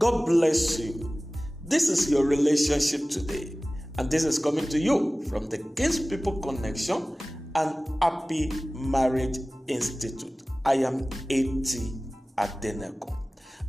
God bless you. This is your relationship today, and this is coming to you from the King's People Connection and Happy Marriage Institute. I am A.T. Adenekan.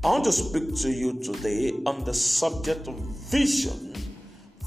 I want to speak to you today on the subject of vision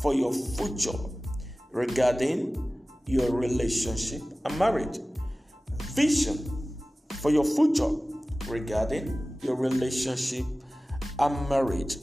for your future regarding your relationship and marriage. Vision for your future regarding your relationship and marriage.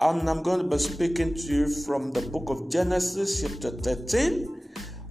And I'm going to be speaking to you from the book of Genesis, chapter 13.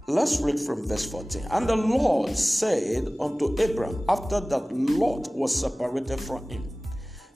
Let's read from verse 14. And the Lord said unto Abram, after that Lot was separated from him,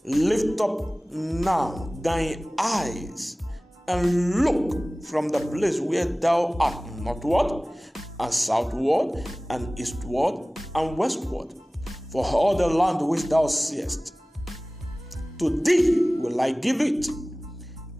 Lift up now thine eyes and look from the place where thou art northward and southward and eastward and westward. For all the land which thou seest, to thee will I give it,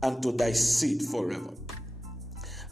and to thy seed forever.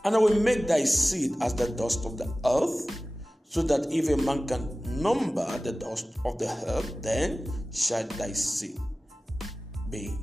And I will make thy seed as the dust of the earth, so that if a man can number the dust of the earth, then shall thy seed be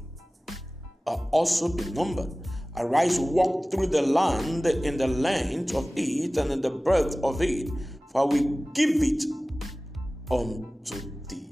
uh, also be numbered. Arise, walk through the land in the length of it and in the breadth of it, for we give it unto thee.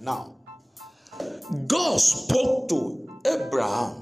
Now, God spoke to Abraham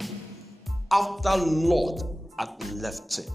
after Lot had left him.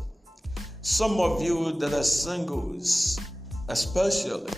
Some of you that are singles, especially,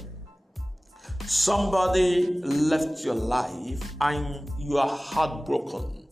somebody left your life and you are heartbroken.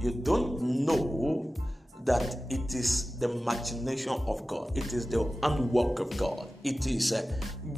You don't know that it is the machination of God, it is the handwork of God, it is uh,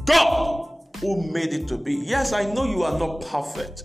God who made it to be. Yes, I know you are not perfect.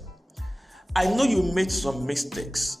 I know you made some mistakes.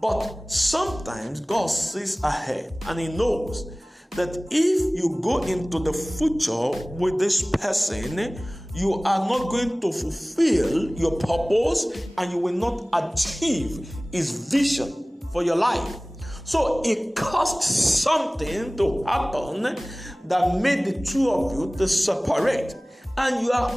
But sometimes God sees ahead and He knows that if you go into the future with this person, you are not going to fulfill your purpose and you will not achieve His vision for your life. So it cost something to happen that made the two of you to separate. And you are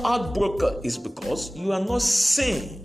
heartbroken is because you are not seeing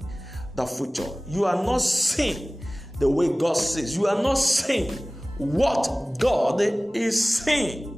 the future. You are not seeing the way God sees. You are not seeing what God is saying.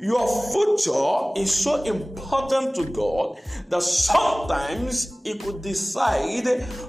Your future is so important to God that sometimes He could decide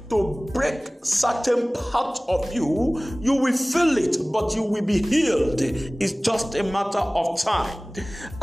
to break certain part of you. You will feel it, but you will be healed. It's just a matter of time.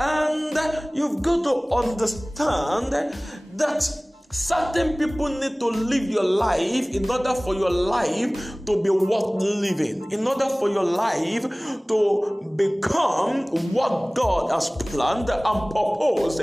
And you've got to understand that Certain people need to live your life in order for your life to be worth living, in order for your life to become what God has planned and proposed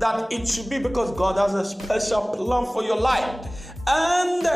that it should be because God has a special plan for your life. And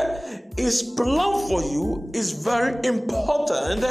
his plan for you is very important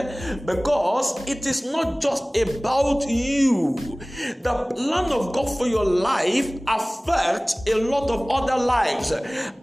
because it is not just about you. The plan of God for your life affects a lot of other lives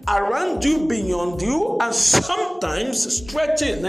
around you, beyond you, and sometimes stretching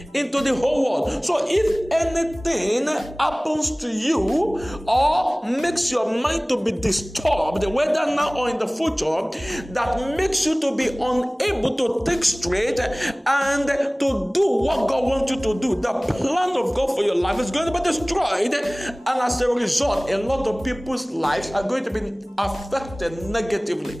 into the whole world. So, if anything happens to you or makes your mind to be disturbed, whether now or in the future, that makes you to be unable to think straight and to do what God wants you to do, the plan of God for your life is going to be destroyed. And as a result, a lot of people's lives are going to be affected negatively.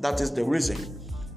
That is the reason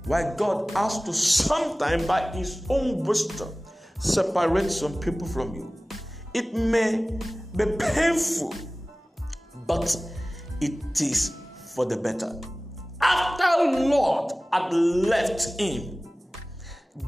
why God has to sometimes, by His own wisdom, separate some people from you. It may be painful, but it is for the better. After Lot had left him,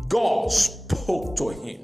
God spoke to him.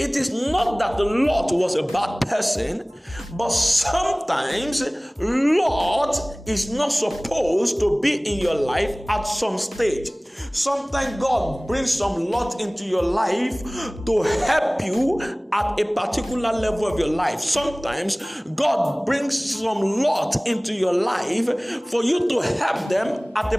It is not that the Lot was a bad person, but sometimes Lot is not supposed to be in your life at some stage. Sometimes God brings some lot into your life to help you at a particular level of your life. Sometimes God brings some lot into your life for you to help them at a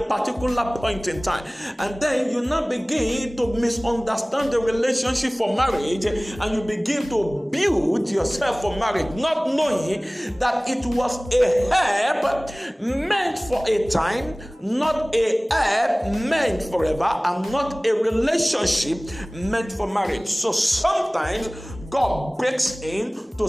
particular point in time. And then you now begin to misunderstand the relationship for marriage and you begin to build yourself for marriage, not knowing that it was a help meant for a time, not a help meant forever, and not a relationship meant for marriage. So sometimes God breaks in to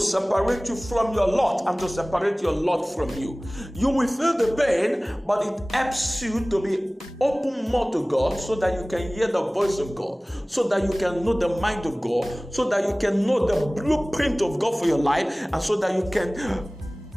separate you from your lot and to separate your lot from you. You will feel the pain, but it helps you to be open more to God so that you can hear the voice of God, so that you can know the mind of God, so that you can know the blueprint of God for your life, and so that you can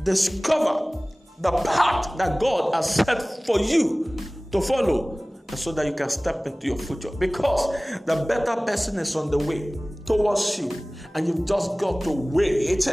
discover the path that God has set for you to follow so that you can step into your future. Because the better person is on the way towards you, and you've just got to wait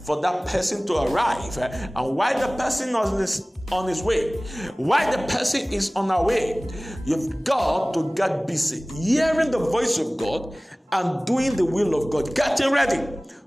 for that person to arrive. And while the person is on his way, while the person is on our way, you've got to get busy hearing the voice of God and doing the will of God, getting ready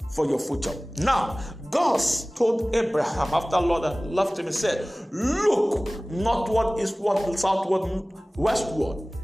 for your future. Now, God told Abraham after Lot left him, He said, Look northward, eastward, southward, westward.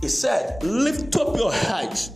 He said, Lift up your heads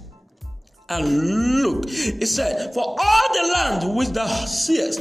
and look. He said, For all the land which thou seest,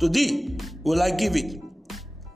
to thee will I give it,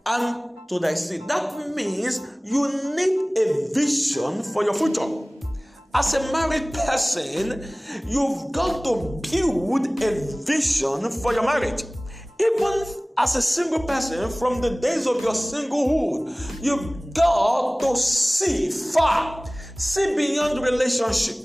and to thy seed. That means you need a vision for your future. As a married person, you've got to build a vision for your marriage. Even as a single person, from the days of your singlehood, you've got to see far, see beyond relationship,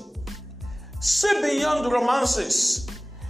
see beyond romances,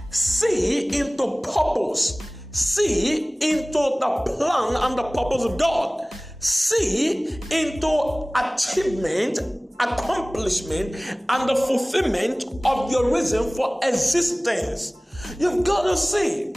see into purpose, see into the plan and the purpose of God, see into achievement accomplishment and the fulfillment of your reason for existence. You've got to see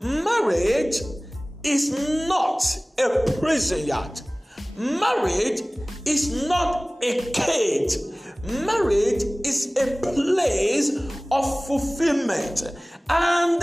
marriage is not a prison yard, marriage is not a cage. Marriage is a place of fulfillment. And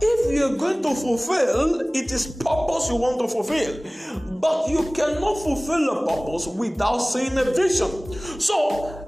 if you're going to fulfill, it is purpose you want to fulfill. But you cannot fulfill a purpose without seeing a vision. So,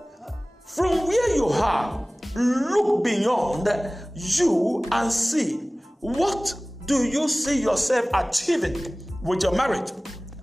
from where you are, look beyond you and see what do you see yourself achieving with your marriage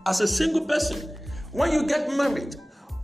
as a single person. When you get married,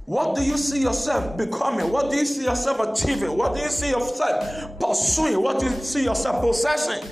what do you see yourself becoming? What do you see yourself achieving? What do you see yourself pursuing? What do you see yourself possessing?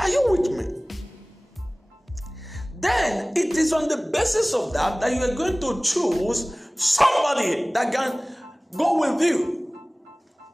Are you with me? Then it is on the basis of that that you are going to choose somebody that can go with you,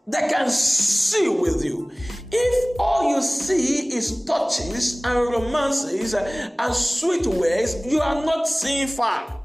that can see with you. If all you see is touches and romances and sweet words, you are not seeing far.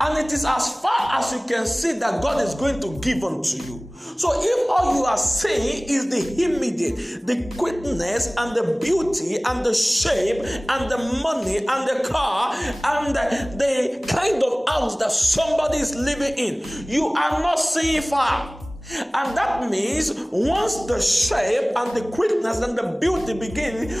And it is as far as you can see that God is going to give unto you. So if all you are seeing is the immediate, the quickness and the beauty and the shape and the money and the car and the, the kind of house that somebody is living in, you are not seeing far. And that means once the shape and the quickness and the beauty begin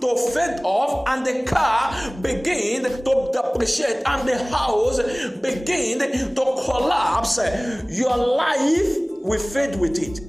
to fade off, and the car begin to depreciate, and the house begin to collapse, your life will fade with it.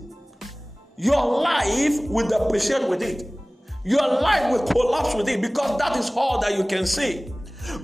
Your life will depreciate with it. Your life will collapse with it because that is all that you can see.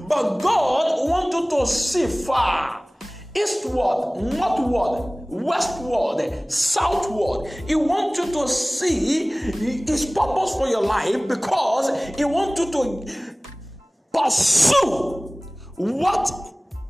But God wants you to see far eastward, northward, westward, southward. He wants you to see His purpose for your life because He wants you to pursue what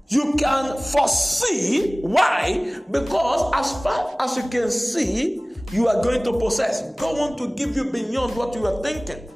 you can foresee. Why? Because as far as you can see, you are going to possess. God wants to give you beyond what you are thinking.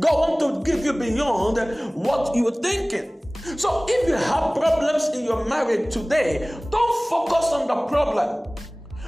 God wants to give you beyond what you are thinking. So if you have problems in your marriage today, don't focus on the problem.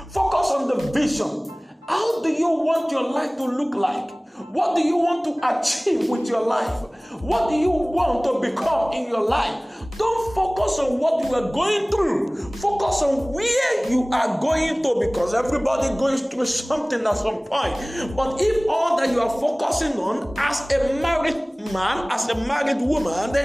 Focus on the vision. How do you want your life to look like? What do you want to achieve with your life? What do you want to become in your life? Don't focus on what you are going through. Focus on where you are going to because everybody goes through something at some point. But if all that you are focusing on as a married man, as a married woman,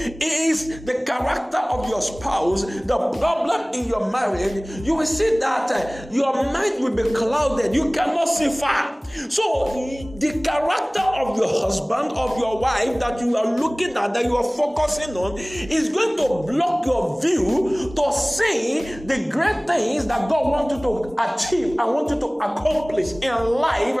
is the character of your spouse, the problem in your marriage, you will see that uh, your mind will be clouded. You cannot see far. So the character of your husband, of your wife that you are looking at, that you are focusing on, is going to block your view to see the great things that God wants you to achieve and want you to accomplish in life.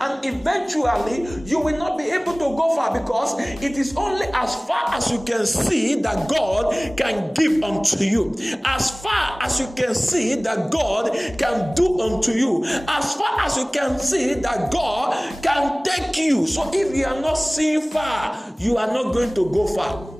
And eventually, you will not be able to go far because it is only as far as you can see that God can give unto you. As far as you can see that God can do unto you. As far as you can see that God can take you. So if you are not seeing far, you are not going to go far.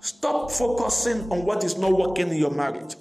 Stop focusing on what is not working in your marriage.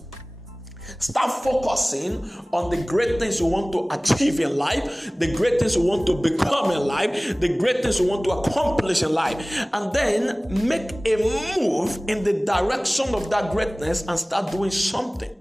Start focusing on the great things you want to achieve in life, the great things you want to become in life, the great things you want to accomplish in life, and then make a move in the direction of that greatness and start doing something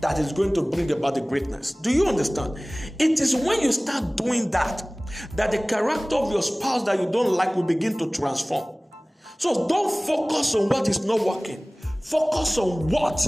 that is going to bring about the greatness. Do you understand? It is when you start doing that that the character of your spouse that you don't like will begin to transform. So don't focus on what is not working. Focus on what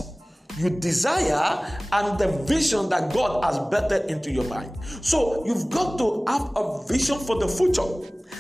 you desire and the vision that God has bettered into your mind. So you've got to have a vision for the future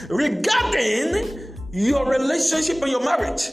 regarding your relationship and your marriage,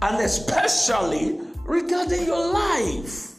and especially regarding your life.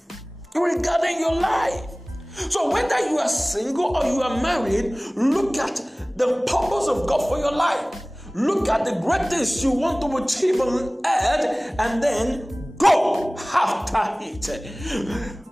Regarding your life. So whether you are single or you are married, look at the purpose of God for your life. Look at the great things you want to achieve on earth and then Go after it.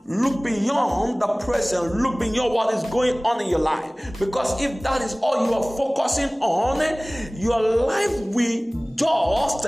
Look beyond the present, look beyond what is going on in your life. Because if that is all you are focusing on, your life will just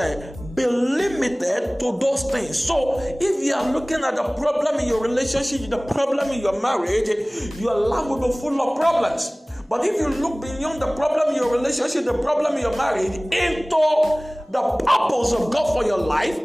be limited to those things. So, if you are looking at the problem in your relationship, the problem in your marriage, your life will be full of problems. But if you look beyond the problem in your relationship, the problem in your marriage, into the purpose of God for your life,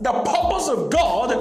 the purpose of God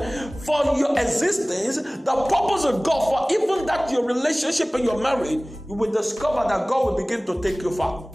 for your existence, the purpose of God for even that your relationship and your marriage, you will discover that God will begin to take you far.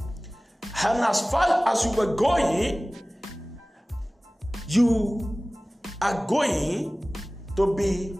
And as far as you were going, you are going to be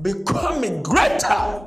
becoming greater.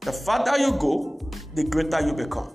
The farther you go, the greater you become.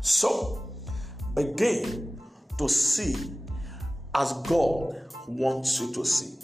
So, begin to see as God wants you to see.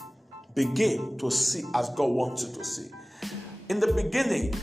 Begin to see as God wants you to see. In the beginning,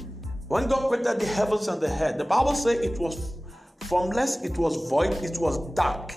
when God created the heavens and the earth, the Bible says it was formless, it was void, it was dark.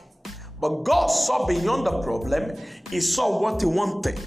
But God saw beyond the problem, He saw what He wanted,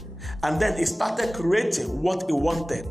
and then He started creating what He wanted.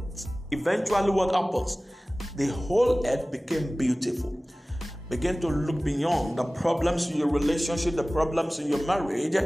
Eventually, what happens? The whole earth became beautiful. Begin to look beyond the problems in your relationship, the problems in your marriage.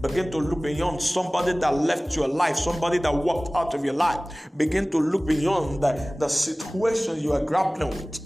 Begin to look beyond somebody that left your life, somebody that walked out of your life. Begin to look beyond the, the situation you are grappling with.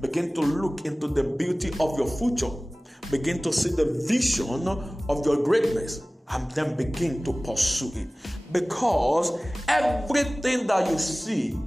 Begin to look into the beauty of your future. Begin to see the vision of your greatness and then begin to pursue it. Because everything that you see,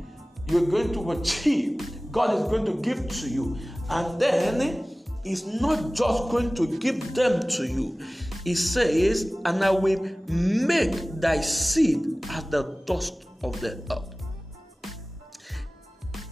you're going to achieve, God is going to give to you and then he's not just going to give them to you. He says, And I will make thy seed as the dust of the earth.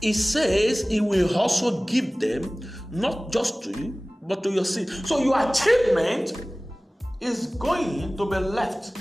He says he will also give them not just to you, but to your seed. So your achievement is going to be left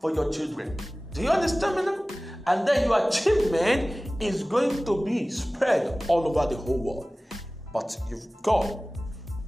for your children. Do you understand me now? And then your achievement is going to be spread all over the whole world. But you've got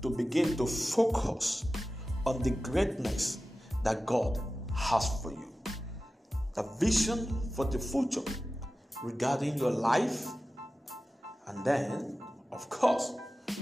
to begin to focus on the greatness that God has for you. The vision for the future regarding your life, and then, of course,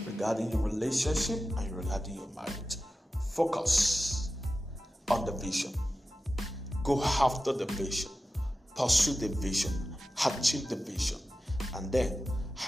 regarding your relationship and regarding your marriage. Focus on the vision. Go after the vision. Pursue the vision. Achieve the vision. And then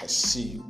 I see you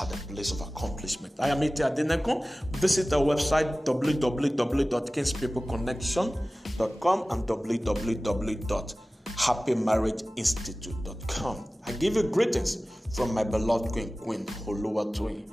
at a place of accomplishment. I am A.T. Adenekan. Visit our website www.kingspeopleconnection.com and www.happymarriageinstitute.com. I give you greetings from my beloved Queen, Queen Oluwatoyin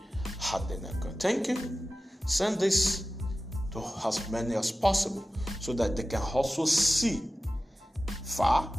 Adenekan. Thank you. Send this to as many as possible so that they can also see far,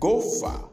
go far,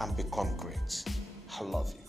and become great. I love you.